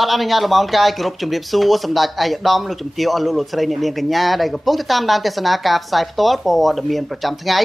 បាទអនុញ្ញាតលំអរកាយគោរពជំរាបសួរសម្ដេចឯកឧត្តមលោកជំទាវអស់លោកលោកស្រីអ្នកនាងកញ្ញាដែលកំពុងតាមដានទស្សនាការផ្សាយផ្ទាល់ព័ត៌មានប្រចាំថ្ងៃ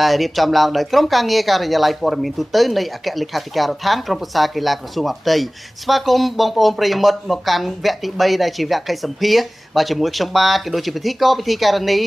ដែលរៀបចំឡើងដោយក្រុមការងារការិយាល័យព័ត៌មានទូទៅនៃអគ្គលេខាធិការដ្ឋានក្រមប្រឹក្សាកីឡាក្រសួងអបតីស្វាគមន៍បងប្អូនប្រិយមិត្តមកកាន់វគ្គទី3ដែលជាវគ្គកិច្ចសម្ភារបាទជាមួយខ្ញុំបាទក៏ដូចជាពិធីករពិធីការនី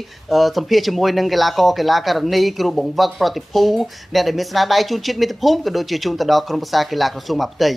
សម្ភារជាមួយនឹងកីឡាករកីឡាការនីគ្រូបង្វឹកប្រតិភូអ្នកដែលមានស្នាដៃជូនជាតិមាតុភូមិក៏ដូចជាជូនទៅដល់ក្រុមប្រឹក្សាកីឡាក្រសួងអបតី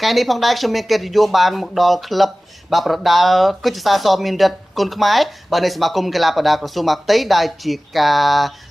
ថ្ងៃនេះផងដែរខ្ញុំមានកិត្តិយសបានមកដល់ក្លឹបបាទប្រដាល់គុជសាសមានរិទ្ធគុណខ្មែរបាទនៃសមាគមកីឡាប្រដាល់ក្រសួងមកផ្ទៃដែលជាការ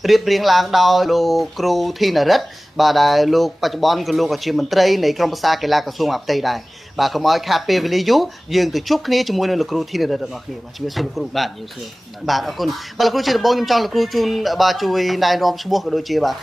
រៀបរៀងឡើងដោយលោកគ្រូធីនរិទ្ធបាទដែលលោកបច្ចុប្បន្នក៏លោកក៏ជាមន្ត្រីនៃក្រុមប្រឹក្សាកីឡាក្រសួងមកផ្ទៃដែរបាទកុំឲ្យខាតពេលវេលាយូរយើងទៅជួបគ្នាជាមួយនឹងលោកគ្រូធីនរិទ្ធទាំងអស់គ្នាបាទជំរាបសួរលោកគ្រូបាទជំរាបសួរបាទអរគុណបាទលោកគ្រូជាដំបូងខ្ញុំចង់លោកគ្រូជូនបាទជួយណែនាំឈ្មោះក៏ដូចជាបាទ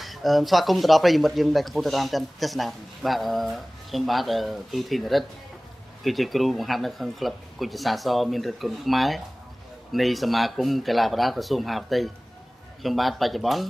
ស្វាគមន៍ទៅដល់ប្រិយមិត្តយើងដែលកំពុងតាមទស្សនាបាទ ខ្ញុំបាទគ្រូធីនរិទ្ធគឺជាគ្រូបង្ហាត់នៅក្នុងក្លឹបគុជសាសមានរិទ្ធគុណខ្មែរនៃសមាគមកីឡាប្រដាល់ក្រសួងមហាផ្ទៃខ្ញុំបាទបច្ចុប្បន្ន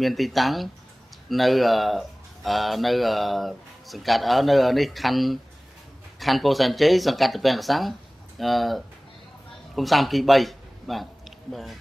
មានទីតាំងនៅនៅសង្កាត់នៅនេះខណ្ឌខណ្ឌពោធិ៍សែនជ័យសង្កាត់តពាំងកសាំងអឺគុំសាមគី3បាទបាទ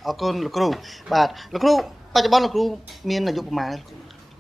អរគុណលោកគ្រូបាទលោកគ្រូបច្ចុប្បន្នលោកគ្រូមានអាយុប្រហែល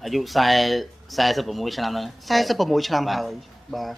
អាយុ40 46ឆ្នាំហ្នឹង46ឆ្នាំហើយបាទ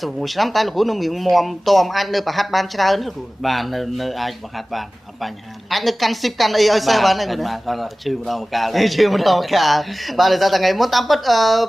46ឆ្នាំតែលោកគ្រូនៅមានមមតមអាចនៅប្រហាត់បានច្រើនលោកគ្រូបាទនៅនៅអាចបង្ហាត់បានអត់បញ្ហាអាចនៅកាន់ស៊ីបកាន់អីឲ្យសិស្សបានទេគ្រូបាទគាត់ឈឺម្ដងម្កាលឈឺម្ដងម្កាលបាទដោយសារតែថ្ងៃមុនតាមពិត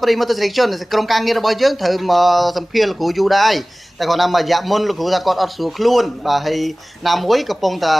ប្រិមត្តទស្សនិកជនក្រុមការងាររបស់យើងត្រូវមកសម្ភារលោកគ្រូយូរដែរតែគាត់ថាមករយៈមុនលោកគ្រូថាគាត់អត់ស្រួលខ្លួនបាទហើយណាមួយកំពុងតែ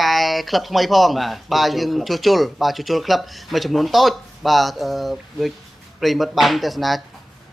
កែក្លឹបថ្មីផងបាទយើងជួសជុលបាទជួសជុលក្លឹបមួយចំនួនតូចបាទដូច ប្រិមិត្តបានទស្សនា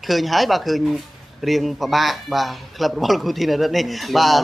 ឃើញហើយបាទឃើញរៀងប្របាកបាទក្លឹបរបស់លោកគ្រូធីនរិទ្ធនេះបាទ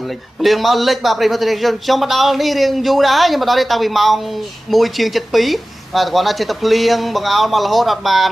រៀងមកលិចបាទប្រិមិត្តខ្ញុំខ្ញុំមកដល់នេះរៀងយូរដែរខ្ញុំមកដល់នេះតាំងពីម៉ោង1ជាង7បាទគាត់ថាចេះតែភ្លៀងបង្អោលមករហូតអត់បាន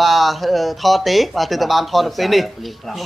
បាទថតទេបាទទើបតែបានថតនៅពេលនេះ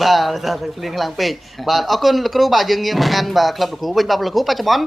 បាទថាភ្លៀងខ្លាំងពេកបាទអរគុណលោកគ្រូបាទយើងងាកមកកាន់បាទក្លឹបលោកគ្រូវិញបាទលោកគ្រូបច្ចុប្បន្ន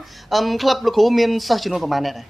ក្លឹបលោកគ្រូមានសិស្សចំនួនប្រមាណអ្នកដែរ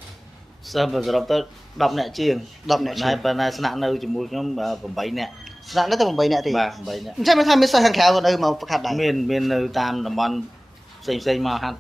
សិស្សសរុបទៅ10នាក់ជាង10នាក់ជាងប៉ុន្តែស្នាក់នៅជាមួយខ្ញុំ8នាក់ស្នាក់នៅតែ8នាក់ទេបាទ8នាក់អញ្ចឹងមិនថាមានសិស្សខាងក្រៅក៏នៅមកប្រកាសដែរមានមាននៅតាមតំបន់ផ្សេងផ្សេងមកហាត់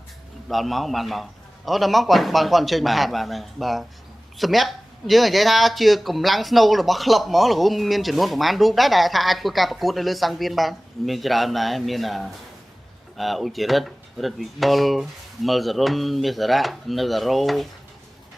ដល់ម៉ោងបានមកអូដល់ម៉ោងគាត់បានគាត់អញ្ជើញមកហាត់បាទបាទសម្រាប់យើងនិយាយថាជាកម្លាំងស្នូលរបស់ក្លឹបហ្មងលោកគ្រូមានចំនួនប្រហែលរូបដែរដែលថាអាចធ្វើការប្រកួតនៅលើសង្វៀនបានមានច្រើនដែរមានអាអ៊ុជរិទ្ធរិទ្ធវិបុលមិលសរុនមាសរៈនៅតារោ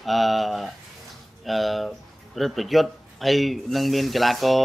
អឺអឺរិទ្ធប្រយុទ្ធហើយនឹងមានកីឡាករ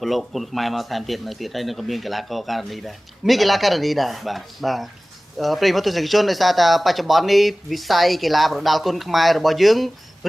ប្រឡូកគុណខ្មែរមកថែមទៀតនៅទៀតហើយនឹងក៏មានកីឡាករការនីដែរមានកីឡាការនីដែរបាទបាទប្រិយមិត្តទស្សនិកជនដោយសារតែបច្ចុប្បន្ននេះវិស័យកីឡាប្រដាល់គុណខ្មែររបស់យើង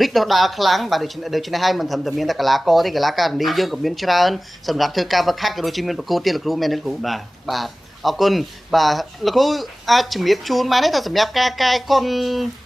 រីកដុះដាលខ្លាំងបាទដូច្នេះដូច្នេះហើយមិនត្រឹមតែមានតែកីឡាករទេកីឡាករនីយើងក៏មានច្រើនសម្រាប់ធ្វើការវឹកហាត់ក៏ដូចជាមានប្រកួតទៀតលោកគ្រូមែនទេគ្រូបាទបាទ អរគុណបាទលោកគ្រូអាចជំរាបជូនបានទេថាសម្រាប់ការកែកុន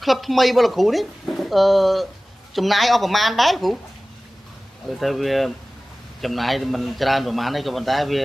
ក្លឹបថ្មីរបស់លោកគ្រូនេះអឺចំណាយអស់ប្រមាណដែរគ្រូគឺទៅវាចំណាយមិនច្រើនប្រមាណទេក៏ប៉ុន្តែវា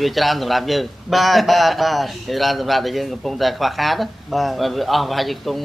វាច្រើនសម្រាប់យើងបាទបាទបាទច្រើនសម្រាប់តែយើងកំពុងតែខ្វះខាតបាទវាអស់ប្រហែលជាខ្ទង់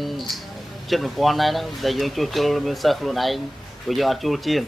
ជិត1000ដែរហ្នឹងដែលយើងជួសជុលមានសិស្សខ្លួនឯងព្រោះយើងអត់ជួលជាង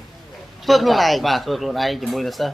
ធ្វើខ្លួនឯងបាទធ្វើខ្លួនឯងជាមួយនឹងសិស្ស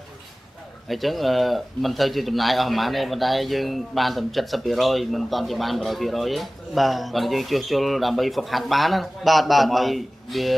ហើយចឹងមិនត្រូវជាចំណាយអស់ប្រហែលទេប៉ុន្តែយើងបានតែ70%មិនតាន់ជាបាន100%ទេបាទគាត់យើងជួសជុលដើម្បីហ្វឹកហាត់បានណាបាទបាទដើម្បីវា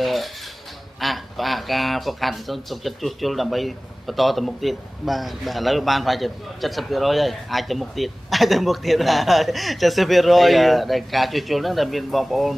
អបអការហ្វឹកហាត់សុខចិត្តជួសជុលដើម្បីបន្តទៅមុខទៀតបាទបាទឥឡូវបានប្រហែលជា70%ហើយអាចទៅមុខទៀតអាចទៅមុខទៀតបាទ70%ដែលការជួសជុលហ្នឹងដែលមានបងប្អូន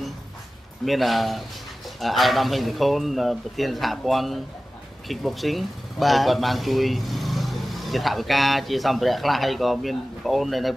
មានអាយដាមហេងសខូនប្រធានសហព័ន្ធ kickboxing បាទគាត់បានជួយ ជាថវិកាជាសម្ភារៈខ្លះហើយក៏មានបងប្អូននៅនៅ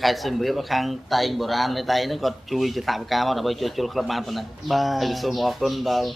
ខេត្តសៀមរាបខាងតែងបុរាណនៅតែហ្នឹងគាត់ជួយជាថវិកាមកដើម្បីជួយជុលក្លឹបបានប៉ុណ្ណឹងបាទហើយសូមអរគុណដល់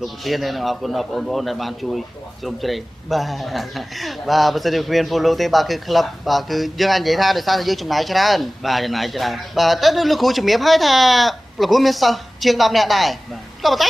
លោកប្រធានហើយនិងអរគុណដល់បងប្អូនដែលបានជួយជ្រោមជ្រែងបាទបាទបើសិនជាគ្មាន follow ទេបាទគឺក្លឹបបាទគឺយើងអាចនិយាយថាដោយសារតែយើងចំណាយច្រើនបាទចំណាយច្រើនបាទតែលោកគ្រូជំរាបឲ្យថាលោកគ្រូមានសិស្សជាង10នាក់ដែរក៏ប៉ុន្តែ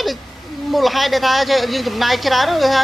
មូលហេតុដែលថាយើងចំណាយច្រើនគឺថា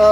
អឺ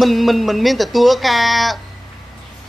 មិនមិនមិនមានទទួលការ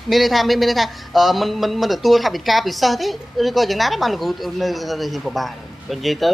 មានន័យថាមានន័យថាមិនមិនមិនទទួលថាវិការពិសេសទេឬក៏យ៉ាងណាដែរបានលោកគ្រូនៅរៀនពិបាកបើនិយាយទៅ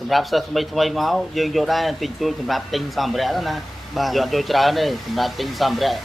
សម្រាប់សិស្សថ្មីថ្មីមកយើងយកដែរតិចតួចសម្រាប់ទិញសម្ភារៈទៅណាបាទយកអត់យកច្រើនទេសម្រាប់ទិញសម្ភារៈ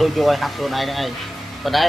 ដូចយកឲ្យហាត់ខ្លួនឯងហ្នឹងឯងប៉ុន្តែ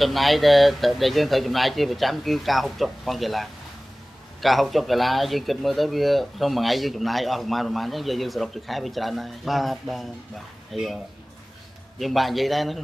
ចំណាយដែលដែលយើងត្រូវចំណាយជាប្រចាំគឺការហូបចុកផងកីឡា ការហូបចុកកីឡាយើងគិតមើលទៅវាក្នុងមួយថ្ងៃយើងចំណាយអស់ប្រមាណប្រមាណអញ្ចឹងយើងសរុបទៅខែវាច្រើនដែរបាទបាទបាទហើយយើងបាក់និយាយដែរហ្នឹង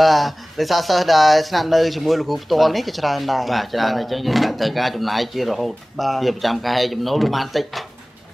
បាទដោយសារសិស្សដែលស្នាក់នៅជាមួយលោកគ្រូផ្ទាល់នេះក៏ច្រើនដែរបាទច្រើនតែអញ្ចឹងយើងត្រូវការចំណាយជារហូតបាទជាប្រចាំខែហើយចំណូលវាបានតិច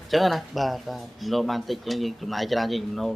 អញ្ចឹងណាបាទបាទចំណូលបានតិចអញ្ចឹងយើងចំណាយច្រើនជាងចំណូល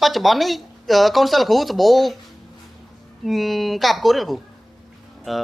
បច្ចុប្បន្ននេះអឺកូនសិស្សលោកគ្រូសម្បូរអឺការប្រកួតទេលោកគ្រូអឺ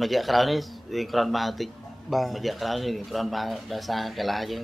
មួយរយៈក្រោយនេះរៀងក្រាន់បើតិច បាទមួយរយៈក្រោយនេះរៀងក្រាន់បើដោយសារកីឡាយើង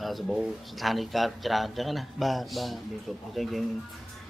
អឺសម្បូរស្ថានីយកើតច្រើនអញ្ចឹងណាបាទបាទមានគ្រប់អញ្ចឹងយើង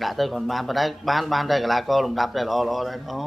ដាក់ទៅគាត់បានប៉ុន្តែបានបានតែកីឡាករលំដាប់តែល្អល្អដែរអូ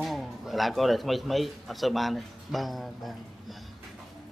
កីឡាករដែលថ្មីថ្មីអត់សូវបានទេបាទបាទ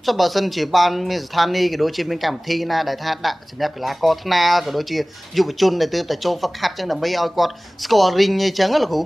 ចុះបើសិនជាបានមានស្ថានីយ៍ក៏ដូចជាមានកម្មវិធីណាដែលថាដាក់សម្រាប់កីឡាករថ្នាលក៏ដូចជាយុវជនដែលទើបតែចូលហ្វឹកហាត់ចឹងដើម្បីឲ្យគាត់ស្គាល់រីងអីចឹងណាលោកគ្រូ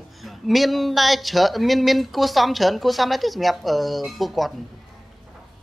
មានដែរច្រើនមានមានគួរសមច្រើនគួរសមដែរទេសម្រាប់អឺពួកគាត់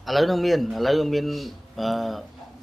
ឥឡូវនឹងមានឥឡូវមានអឺ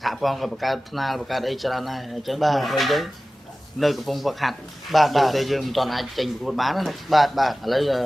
ថាផងក៏បង្កើតថ្នាលបង្កើតអីច្រើនដែរអញ្ចឹងខ្លួនយើងនៅកំពុងហ្វឹកហាត់បាទបាទតែយើងមិនទាន់អាចចេញប្រកួតបានណាបាទបាទឥឡូវអឺ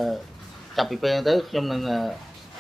ចាប់ពីពេលហ្នឹងទៅខ្ញុំនឹងអឺ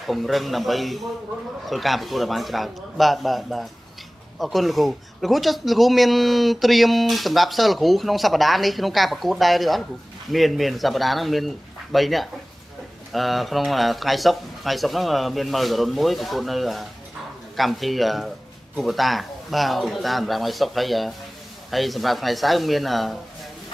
ពង្រឹងដើម្បីធ្វើការប្រកួតឲ្យបានច្រើនបាទបាទបាទអរគុណលោកគ្រូលោកគ្រូចុះលោកគ្រូមានត្រៀមសម្រាប់សិស្សលោកគ្រូក្នុងសប្តាហ៍នេះក្នុងការប្រកួតដែរឬអត់លោកគ្រូមានមានសប្តាហ៍ហ្នឹងមាន3នាក់អឺ ក្នុងថ្ងៃសុក្រថ្ងៃសុក្រហ្នឹងអឺមានមើលសរុនមួយប្រកួតនៅអឺកម្មវិធីអឺគូបតាបាទគូបតាសម្រាប់ថ្ងៃសុក្រហើយអឺហើយសម្រាប់ថ្ងៃសៅរ៍មានអឺ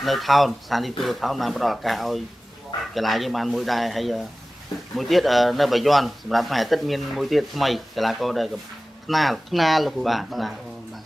នៅថោនស្ថានីយ៍ទូរថោនបានផ្ដល់ឱកាសឲ្យកីឡាយើងបានមួយដែរហើយអឺមួយទៀតអឺនៅបាយ័នសម្រាប់ថ្ងៃអាទិត្យមានមួយទៀតថ្មីកីឡាករដែលកំថ្នាលថ្នាលលោកគ្រូបាទថ្នាលអូបាទ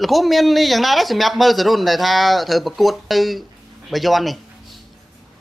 លោកគ្រូមាននេះយ៉ាងណាដែរសម្រាប់មើលសរុនដែលថាត្រូវប្រកួតទៅបាយ័ននេះ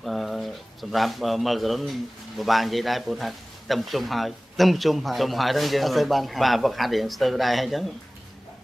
អឺ សម្រាប់អឺមើលសរុនពិបាកនិយាយដែរព្រោះថាតែខ្ញុំហើយទៅប្រជុំហើយខ្ញុំហើយហ្នឹងយើងអត់សូវបានហាត់បាទវឹកហាត់រៀងស្ទើរដែរហើយអញ្ចឹង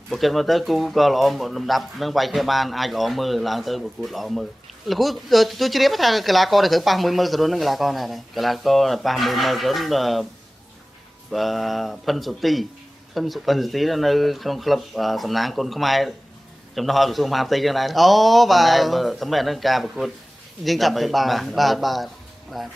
បើគិតមើលទៅគូក៏ល្អលំដាប់ហ្នឹងវាយគ្នាបានអាចល្អមើលឡើងទៅប្រកួតល្អមើលលោកគ្រូទទួលជ្រាបថាកីឡាករដែលត្រូវប៉ះមួយមើលសរុននឹងកីឡាករណាដែរកីឡាករដែលប៉ះមួយមើលទៅអឺបើផិនសុទីហ្វឹមសុផិនសុទីនៅក្នុងក្លឹបអឺសំណាងគុនខ្មែរចំណោះឲ្យក្រសួងមហាផ្ទៃចឹងដែរអូបាទតែបើសម្រាប់ហ្នឹងការប្រកួត យើងចាប់ទៅបានបាបាទទបាទបាទ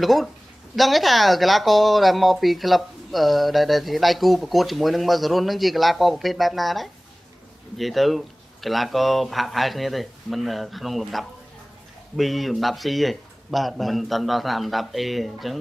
លោកគ្រូដឹងទេថាកីឡាករដែលមកពីក្លឹបអឺដែលដែលជាដៃគូប្រកួតជាមួយនឹងមើលសរុននឹងជាកីឡាករប្រភេទបែបណាដែរនិយាយទៅកីឡាករផាកផាយគ្នាទេមិនអឺក្នុងលំដាប់ B លំដាប់ C ទេបាទបាទមិនតាន់ដល់ថ្នាក់លំដាប់ A អញ្ចឹង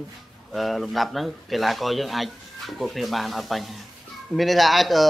អឺលំដាប់ហ្នឹងកីឡាករយើងអាចប្រកួតគ្នាបានអត់បញ្ហា មានន័យថាអាចអឺ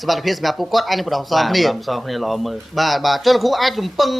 សមត្ថភាពសម្រាប់ពួកគាត់អាចនឹងប្រដងផ្សំគ្នាបាទផ្សំគ្នាល្អមើលបាទបាទចុះលោកគ្រូអាចរំពឹង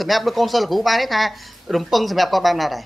សម្រាប់លោកកូនសិស្សលោកគ្រូបានទេថារំពឹងសម្រាប់គាត់បែបណាដែរ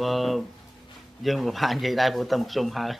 បើយើងពិបាកនិយាយដែរព្រោះតែខ្ញុំហើយ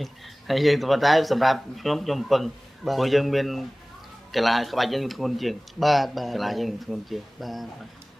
ហើយយើងតែប៉ុន្តែសម្រាប់ខ្ញុំខ្ញុំរំពឹងបាទព្រោះយើងមានកីឡាក្បាច់យើងធ្ងន់ជាងបាទបាទកីឡាយើងធ្ងន់ជាងបាទ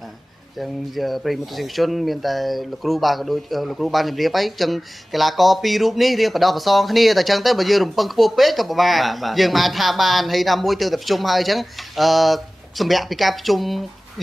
បាទ ចឹងជាប្រិយមិត្តទស្សនិកជនមានតែលោកគ្រូបានក៏ដូចអឺលោកគ្រូបានជម្រាបហើយចឹងកីឡាករពីររូបនេះរៀងបដោះប្រសងគ្នាតែចឹងទៅបើយើងរំពឹងខ្ពស់ពេកក៏ពិបាកយើងមិនអាចថាបានហើយណាមួយទៅតែប្រជុំហើយចឹងអឺសម្រាប់ពីការប្រជុំ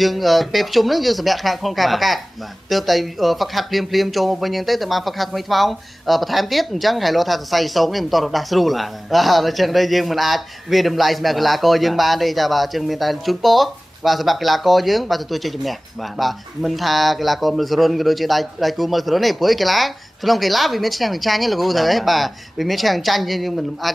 យើងអឺពេលប្រជុំហ្នឹងយើងសម្រាប់ខាងក្នុងការប្រកាសបាទទើបតែហ្វឹកហាត់ភ្លាមភ្លាមៗចូលមកវិញអញ្ចឹងទៅតែបានហ្វឹកហាត់ថ្មីថ្មោងអឺបន្ថែមទៀតអញ្ចឹងហៅលោថាសរសៃសងនេះមិនតរដាស់ស្រួលបាទបាទអញ្ចឹងទៅយើងមិនអាចវាតម្លៃសម្រាប់កីឡាករយើងបានទេចាបាទអញ្ចឹងមានតែជូនពរ បាទសម្រាប់កីឡាករយើងបាទទទួលជ័យជំនះបាទបាទមិនថាកីឡាករមើលសរុនក៏ដូចជាដៃដៃគូមើលសរុនទេព្រោះកីឡាក្នុងកីឡាវាមានឈ្នះនិងចាញ់ទេលោកគ្រូទៅហ៎បាទវាមានឈ្នះនិងចាញ់យើងមិនអាច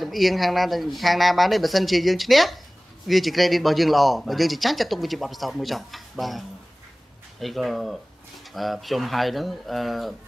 លំអៀងខាងណាទៅខាងណាបានទេបើសិនជាយើងឈ្នះវាជា credit របស់យើងល្អបើយើងជាចាញ់ចាត់ទុកវាជាបទពិសោធន៍មួយចុះបាទហើយក៏អឺខ្ញុំហើយហ្នឹងអឺ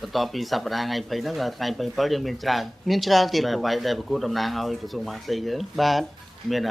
បន្ទាប់ពីសប្តាហ៍ថ្ងៃ20ហ្នឹងថ្ងៃ27យើងមានច្រើនមានច្រើនទៀតដែលគ្រូវាយដែលប្រកួតតំណាងឲ្យក្រសួងមហាផ្ទៃយើងបាទមាន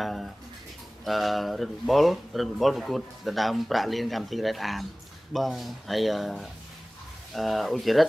អឺអឺរឹតបុលរឹតបុលប្រកួតដណ្ដើមប្រាក់លានកម្មវិធី Red Arm បាទហើយអឺអឺឧចរិត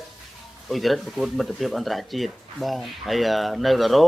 ឧចរិតប្រកួតមិត្តភាពអន្តរជាតិបាទហើយអឺនៅតារ៉ូ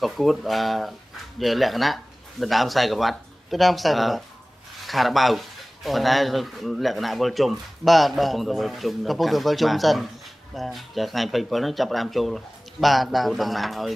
ប្រកួតអឺជាលក្ខណៈដណ្ដើមខ្សែក្រវ៉ាត់ទៅតាមខ្សែក្រវ៉ាត់ខារ៉ាបាវអូប៉ុន្តែលក្ខណៈវិលជុំបាទបាទកំពុងតែវិលជុំនៅកំពុងតែវិលជុំបាទសិនបាទចាថ្ងៃ27ហ្នឹងចាប់ផ្ដើមចូលបាទបាទប្រកួតតំណាងឲ្យ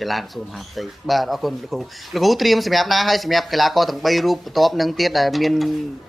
កីឡាក្រសួងមហាផ្ទៃបាទអរគុណលោកគ្រូលោកគ្រូត្រៀមសម្រាប់ណាហើយសម្រាប់កីឡាករទាំង3រូបបន្ទាប់នឹងទៀតដែលមាន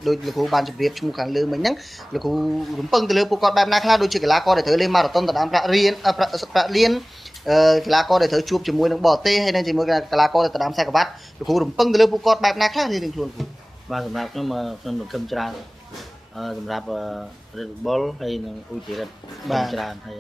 ដូចលោកគ្រូបានជម្រាបឈ្មោះខាងលើមិញហ្នឹងលោកគ្រូរំពឹងទៅលើពួកគាត់បែបណាខ្លះដូចជាកីឡាករដែលត្រូវលេងម៉ារ៉ាតុនដណ្ដើមប្រាក់រៀនអឺប្រាក់ប្រាក់លានអឺកីឡាករដែលត្រូវជួបជាមួយនឹងបរទេសហើយនឹងជាមួយកីឡាករដែលដណ្ដើមខ្សែក្រវ៉ាត់លោកគ្រូរំពឹងទៅលើពួកគាត់បែបណាខ្លះរៀងខ្លួនគ្រូបាទសម្រាប់ខ្ញុំអឺខ្ញុំសង្ឃឹមច្រើនអឺសម្រាប់រិទ្ធបុលហើយនិងឧជារិទ្ធបាទច្រើនហើយ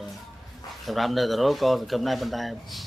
សម្រាប់នៅតារោក៏សង្គមដែរប៉ុន្តែ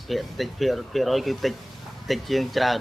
ភាគតិចភាគភាគរយគឺតិចតិចជាងច្រើន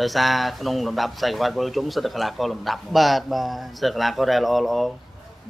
ដោយសារក្នុងលំដាប់ខ្សែក្រវ៉ាត់បុលជុំសិតតែកីឡាករលំដាប់មកបាទបាទសិតកីឡាករដែលល្អល្អ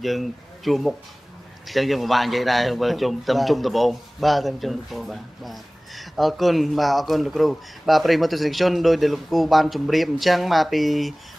យើងជួមុខអញ្ចឹងយើងពិបាកនិយាយដែរវិលជុំទឹមជុំដំបងបាទតាមជុំពបាទបាទ អរគុណបាទអរគុណលោកគ្រូបាទប្រិយមិត្តទស្សនិកជនដោយដែលលោកគ្រូបានជម្រាបអញ្ចឹងមកពី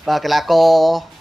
បាទកីឡាករ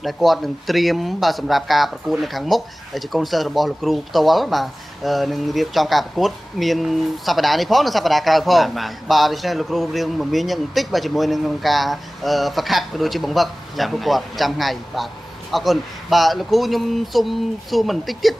ដែលគាត់នឹងត្រៀមបាទសម្រាប់ការប្រកួតនៅខាងមុខដែលជាកូនសិស្សរបស់លោកគ្រូផ្ទាល់បាទអឺនឹងរៀបចំការប្រកួត មានសប្តាហ៍នេះផងនិងសប្តាហ៍ក្រោយផងបាទបាទដូច្នេះលោកគ្រូរៀងមមាញឹកបន្តិចបាទជាមួយនឹងក្នុងការអឺហ្វឹកហាត់ក៏ដូចជាបង្វឹកចាំពួកគាត់ថ្ងៃចាំថ្ងៃបាទអរគុណបាទលោកគ្រូខ្ញុំសូមសួរបន្តិចទៀត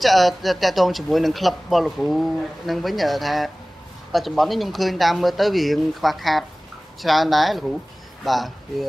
តើតងជាមួយនឹងក្លឹបរបស់លោកគ្រូនឹងវិញអឺថា បច្ចុប្បន្ននេះខ្ញុំឃើញតាមមើលទៅវារៀងខ្វះខាតច្រើនដែរលោកគ្រូបាទវា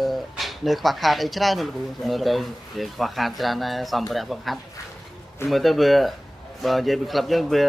នៅខ្វះខាតអីច្រើនណាស់លោកគ្រូមើលទៅវាខ្វះខាតច្រើនដែរសម្ភារៈបង្ហាត់មើលទៅវាបើនិយាយពីក្លឹបយើងវា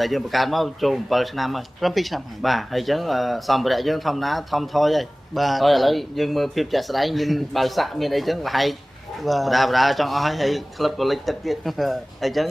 ដែលយើងបង្កើតមកចូល7ឆ្នាំហើយត្រឹម2ឆ្នាំហើយបាទហើយអញ្ចឹងអឺសម្ភារៈយើងធម្មតាធំថយហើយបាទហើយឥឡូវយើងមើលភាពជាក់ស្ដែងមានបើសាក់មានអីចឹងលហែកបាទបដាបដាចង់អស់ហើយហើយក្លឹបក៏លិចទឹកទៀតហើយអញ្ចឹង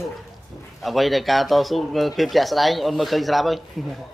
អ្វីដែលការតស៊ូមើលភាពជាក់ស្ដែងអូនមើលឃើញស្រាប់ហើយ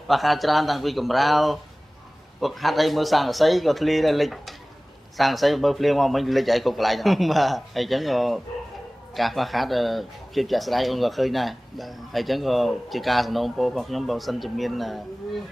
ខ្វះខាតច្រើនតាំងពីកម្រាលពុកហាត់ឲ្យមើលសង្កសីក៏ធ្លាដែរលិចសង្កសីមើលភ្លៀងមកមិញលិចឲ្យគ្រប់កន្លែងហ្នឹងបាទហើយអញ្ចឹងក៏ការខ្វះខាតអឺភាពជាក់ស្ដែងអូនក៏ឃើញដែរបាទហើយអញ្ចឹងក៏ជាការសំណូមពររបស់ខ្ញុំបើសិនជាមានអឺ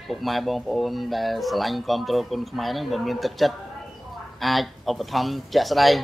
ពុកម៉ែបងប្អូនដែលស្រឡាញ់គ្រប់គ្រងគុណខ្មែរហ្នឹងបើមានទឹកចិត្តអាចឧបត្ថម្ភជាក់ស្ដែង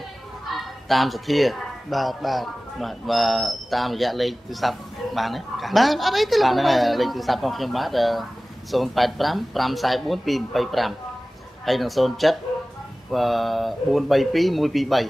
តាមសទ្ធា បាទបាទបាទបើតាមរយៈលេខទូរស័ព្ទបានទេបាទអត់អីទេលោកបាទគ្រូហ្នឹងហើយលេខទូរស័ព្ទរបស់ខ្ញុំបាទអឺ085 544 225ហើយនឹង07អឺ432 123បាទ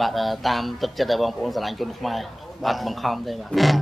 បាទអឺតាមទឹកចិត្តរបស់បងប្អូនស្រឡាញ់គុណខ្មែរ បាទបង្ខំទេបាទបាទ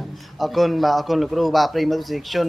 អរគុណបាទអរគុណលោកគ្រូបាទប្រិយមិត្តទស្សនិកជន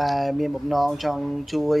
ដែលមានបំណងចង់ជួយ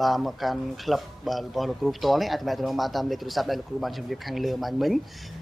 បាទមកកាន់ក្លឹបបាទរបស់លោកគ្រូផ្ទាល់នេះអាចទំនាក់ទំនងបានតាមលេខទូរស័ព្ទដែលលោកគ្រូបានជម្រាបខាងលើបាញ់មិញ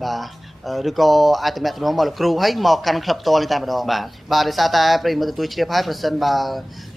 បាទអឺឬក៏អាចទំនាក់ទំនងមកលោកគ្រូឲ្យមកកាន់ក្លឹបផ្ទាល់នេះតែម្ដងបាទបាទដោយសារតែប្រិយមិត្តទទួលជ្រាបហើយប្រសិនបើ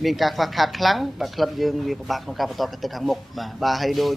មានការខ្វះខាតខ្លាំងបាទក្លឹបយើងវាពិបាកក្នុងការបន្តទៅខាងមុខបាទបាទហើយដូច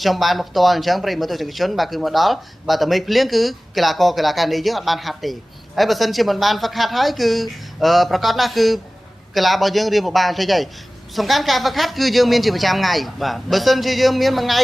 ខ្ញុំបានមកផ្ទាល់អញ្ចឹងប្រិយមិត្តទស្សនិកជនបាទគឺមកដល់បាទតែមេឃភ្លៀងគឺកីឡាករកីឡាការីយើងអត់បានហាត់ទេហើយបើសិនជាមិនបានហ្វឹកហាត់ហើយគឺអឺប្រកាសណាស់គឺកីឡារបស់យើងរៀនពិបាកបន្តិចហើយសំខាន់ការហ្វឹកហាត់គឺយើងមានជាប្រចាំថ្ងៃបាទបើសិនជាយើងមានមួយថ្ងៃ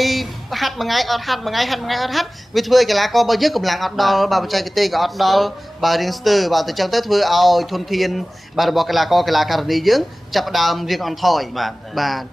ហាត់មួយថ្ងៃអត់ហាត់មួយថ្ងៃហាត់មួយថ្ងៃអត់ហាត់វាធ្វើឲ្យកីឡាកររបស់យើងកម្លាំងអត់ដល់បាទបច្ចេកទេសក៏អត់ដល់បាទរៀងស្ទើរបាទទៅចឹងទៅធ្វើឲ្យធនធានបាទរបស់កីឡាករកីឡាការិនីយើងចាប់ផ្ដើមរៀងអន់ថយបាទបាទ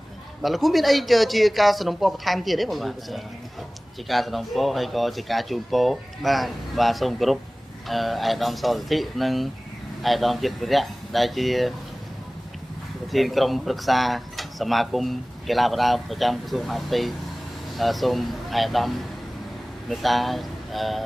បាទលោកគ្រូមានអីជាជាការសនំពរបន្ថែមទៀតទេបងគ្រូប្រសិនជាការសំណូមពរហើយក៏ជាការជូនពរបាទបាទសូមគោរពអឺអាយដាមសរសិទ្ធិនិងអាយដាមចិត្តវិរៈដែលជាប្រធានក្រុមប្រឹក្សាសមាគមកីឡាប្រដាល់ប្រចាំក្រសួងមហាផ្ទៃអឺសូមអាយដាមមេត្តាអឺ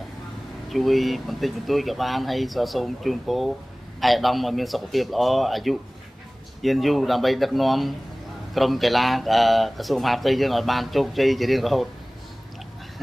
ជួយបន្តិចបន្តួចក៏បានហើយក៏សូមជូនពរអាយដាមឲ្យមានសុខភាពល្អអាយុយឺនយូរដើម្បីដឹកនាំ ក្រុមកីឡាអឺក្រសួងមហាផ្ទៃយើងឲ្យបានជោគជ័យជារៀងរហូត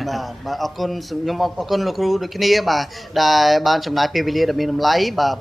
បាទបាទអរគុណខ្ញុំអរគុណលោកគ្រូដូចគ្នាបាទដែលបានចំណាយពេលវេលាដ៏មានតម្លៃបាទ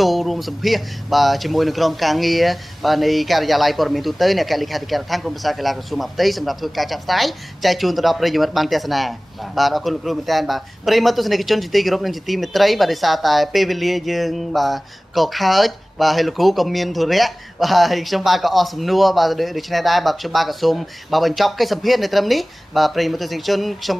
ចូលរួមសម្ភាសបាទជាមួយនឹងក្រុមការងារបាទនៃការិយាល័យព័ត៌មានទូទៅនៃអគ្គលេខាធិការដ្ឋានក្រមប្រឹក្សាកីឡាក្រសួងមហាផ្ទៃសម្រាប់ធ្វើការចាត់ផ្សាយចែកជូនទៅដល់ប្រិយមិត្តបានទស្សនាបាទបាទអរគុណលោកគ្រូមែនតើបាទប្រិយមិត្តទស្សនិកជនជាទីគោរពនិងជាទីមេត្រីបាទដោយសារតែពេលវេលាយើងបាទក៏ខើច បាទហើយលោកគ្រូក៏មានធុរៈបាទហើយខ្ញុំបាទក៏អស់សំណួរបាទដូច្នេះដែរបាទខ្ញុំបាទក៏សូមបាទបញ្ចប់កិច្ចសម្ភាសន៍នៅត្រឹមនេះបាទប្រិយមិត្តទស្សនិកជនខ្ញុំ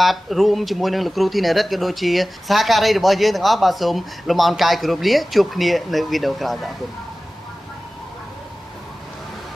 បាទរួមជាមួយនឹងលោកគ្រូធីនរិទ្ធក៏ដូចជាសហការីរបស់យើងទាំងអស់បាទសូមលំអរកាយគោរពលាជួបគ្នានៅវីដេអូក្រោយបាទអរគុណ